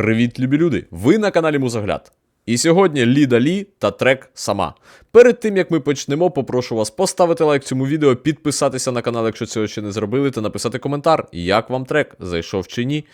Привіт, любі люди! Ви на каналі Музогляд. І сьогодні Ліда Лі та трек сама. Перед тим як ми почнемо, попрошу вас поставити лайк цьому відео, підписатися на канал, якщо цього ще не зробили, та написати коментар, як вам трек зайшов чи ні.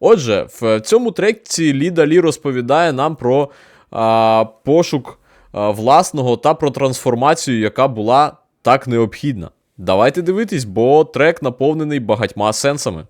Отже, в цьому треці Ліда Лі розповідає нам про а, пошук а, власного та про трансформацію, яка була так необхідна. Давайте дивитись, бо трек наповнений багатьма сенсами.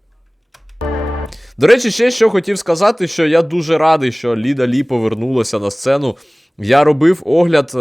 До речі, ще що хотів сказати, що я дуже радий, що Ліда Лі повернулася на сцену. Я робив огляд е,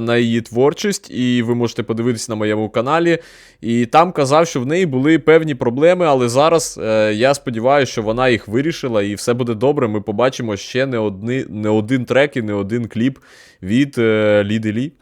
на її творчість, і ви можете подивитися на моєму каналі. І там казав, що в неї були певні проблеми, але зараз е, я сподіваюся, що вона їх вирішила і все буде добре. Ми побачимо ще не, одни, не один трек і не один кліп від е, Ліди Лі.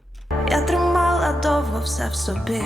Я тримала довго все в собі.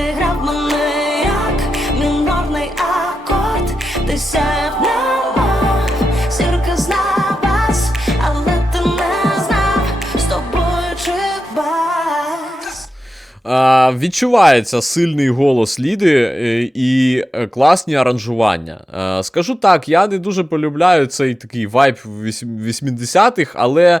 Відчувається сильний голос Ліди е, і е, класні аранжування. Скажу так, я не дуже полюбляю цей такий вайб 80-х, але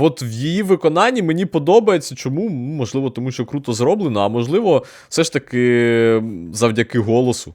от в її виконанні мені подобається. Чому? Можливо, тому що круто зроблено, а можливо, все ж таки завдяки голосу.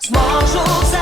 Зможу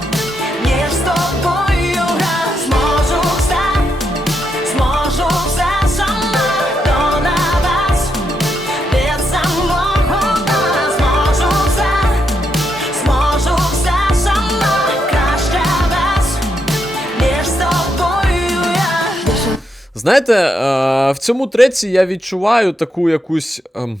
Знаєте, е, в цьому треці я відчуваю таку якусь. ем,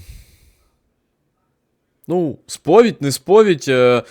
ну, сповідь, не сповідь, е,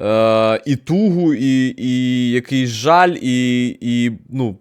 е, і тугу, і, і якийсь жаль, і, і ну,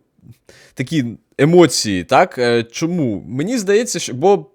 такі емоції, так? Чому? Мені здається, що. Бо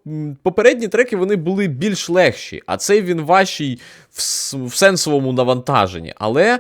попередні треки вони були більш легші, а цей він важчий в, в сенсовому навантаженні. Але.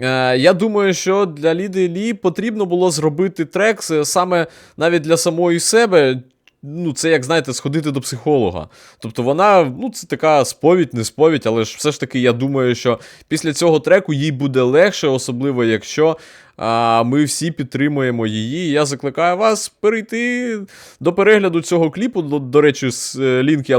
Е, я думаю, що для Ліди Лі потрібно було зробити трек саме навіть для самої себе. Ну, це як знаєте, сходити до психолога. Тобто вона, ну, це така сповідь, не сповідь, але ж все ж таки, я думаю, що після цього треку їй буде легше, особливо якщо а, ми всі підтримуємо її. Я закликаю вас перейти до перегляду цього кліпу. До, до речі, е, лінк я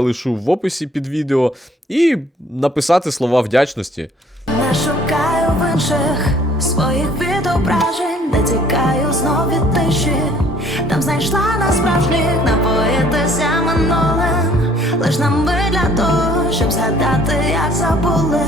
лишу в описі під відео, і написати слова вдячності. Не шукаю в інших своїх відображень, де тікаю знов від тиші. Там знайшла на справжніх напоїтися минулим. Лиш нам би для того, щоб згадати, як забули.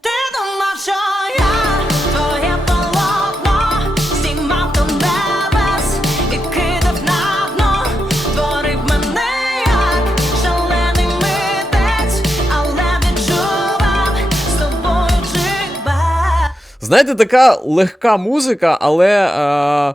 Ти думав, що твоє полотно знімав небес і на дно, творив мене як шалений митець, але відчував з тобою без. Знаєте, така легка музика, але е,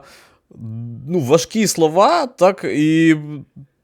ну, важкі слова, так, і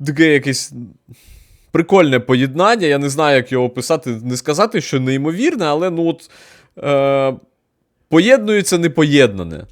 таке якесь прикольне поєднання. Я не знаю, як його описати, не сказати, що неймовірне, але ну от е, поєднується непоєднане.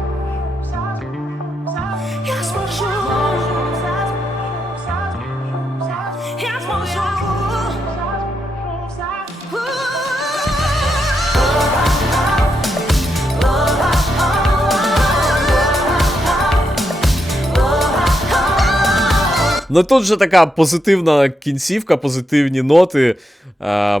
Ну тут же така позитивна кінцівка, позитивні ноти. Е,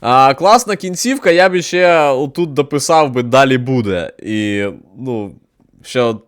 А, класна кінцівка, я б ще отут дописав би далі буде. І, ну, що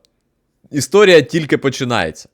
історія тільки починається.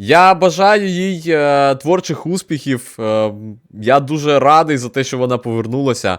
Я бажаю їй е, творчих успіхів. Е, я дуже радий за те, що вона повернулася.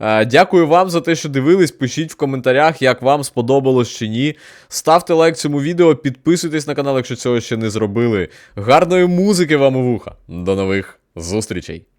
Е, дякую вам за те, що дивились. Пишіть в коментарях, як вам сподобалось чи ні. Ставте лайк цьому відео, підписуйтесь на канал, якщо цього ще не зробили. Гарної музики вам у вуха. До нових зустрічей!